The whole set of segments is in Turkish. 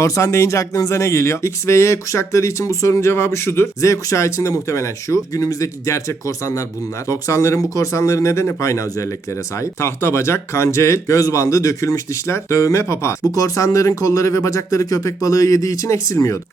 Korsan deyince aklınıza ne geliyor? X ve Y kuşakları için bu sorunun cevabı şudur. Z kuşağı için de muhtemelen şu. Günümüzdeki gerçek korsanlar bunlar. 90'ların bu korsanları neden hep aynı özelliklere sahip? Tahta bacak, kanca el, göz bandı, dökülmüş dişler, dövme papaz. Bu korsanların kolları ve bacakları köpek balığı yediği için eksilmiyordu.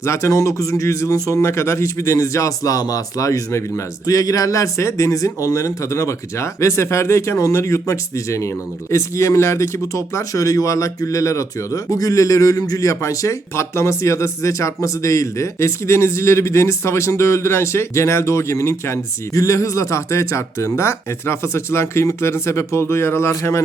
Zaten 19. yüzyılın sonuna kadar hiçbir denizci asla ama asla yüzme bilmezdi. Suya girerlerse denizin onların tadına bakacağı ve seferdeyken onları yutmak isteyeceğine inanırlar. Eski gemilerdeki bu toplar şöyle yuvarlak gülleler atıyordu. Bu gülleleri ölümcül yapan şey patlaması ya da size çarpması değildi. Eski denizcileri bir deniz savaşında öldüren şey genelde o geminin kendisiydi. Gülle hızla tahtaya çarptığında etrafa saçılan kıymıkların sebep olduğu yaralar hemen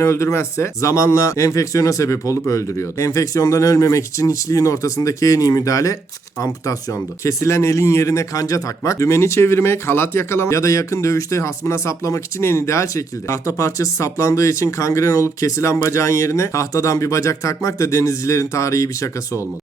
öldürmezse zamanla enfeksiyona sebep olup öldürüyordu. Enfeksiyondan ölmemek için hiçliğin ortasındaki en iyi müdahale amputasyondu. Kesilen elin yerine kanca takmak, dümeni çevirmek, halat yakalamak ya da yakın dövüşte hasmına saplamak için en ideal şekilde. Tahta parçası saplandığı için kangren olup kesilen bacağın yerine tahtadan bir bacak takmak da denizcilerin tarihi bir şakası olmalı.